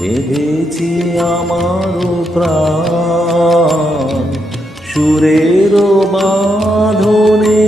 বেঁধেছি আমার প্রাণ। সুরের বাঁধনে।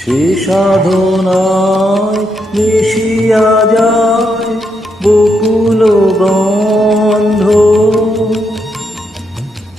সে সাধনায় মিশিয়া যায় বকুল গন্ধ।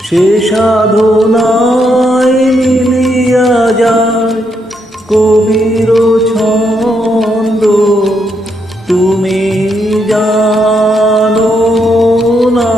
সে সাধনায় মিলিয়া যায় কবির ছন্দ, তুমি জানো না,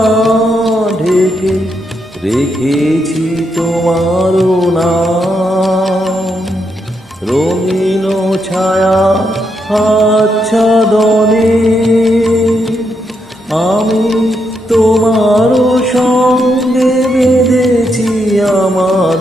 ঢেকে রেখেছি তোমার নাম। রঙিন ছায়া আচ্ছাদনে, আমি তোমার সঙ্গে বেঁধেছি আমার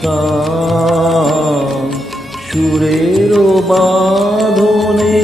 প্রাণ সুরের বাঁধনে।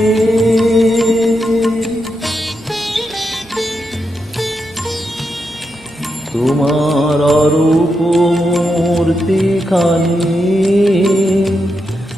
তোমার রূপ মূর্তি খানি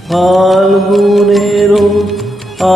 ফাল্গুনের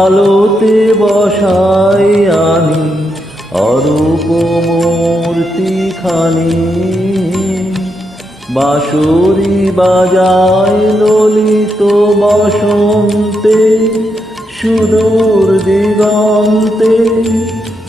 আলোতে বসাই আনি অরূপ মূর্তি খানি বাঁশরি বাজায় ললিত বসন্তে, সুদূর দিগন্তে।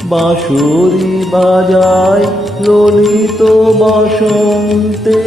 বাঁশরি বাজায় ললিত বসন্তে,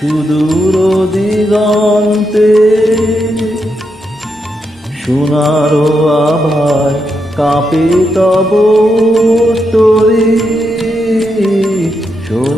সুদূর দিগন্তে। সোনার আভায় কাঁপে তব তরি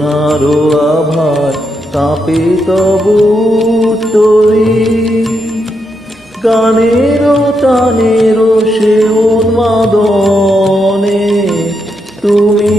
সোনার আভায় তাপে তবু তরি গানের টানের সে উন্মাদনে তুমি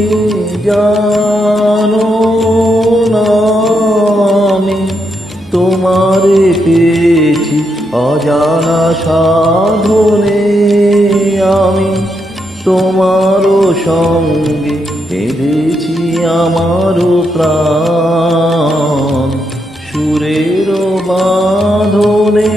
জানো আমি তোমারে পেয়েছি অজানা সাধনে আমি তোমারও সঙ্গে বেঁধেছি আমারও প্রাণ সুরের বাঁধনে।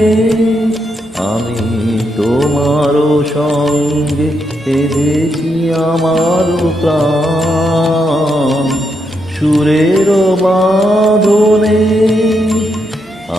আমি তোমারও সঙ্গে বেঁধেছি আমারও প্রাণ সুরের বাঁধনে।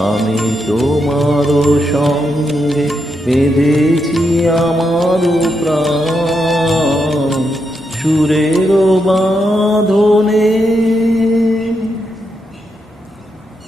আমি তোমারও সঙ্গে বেঁধেছি আমারও প্রাণ। সুরের বাঁধনে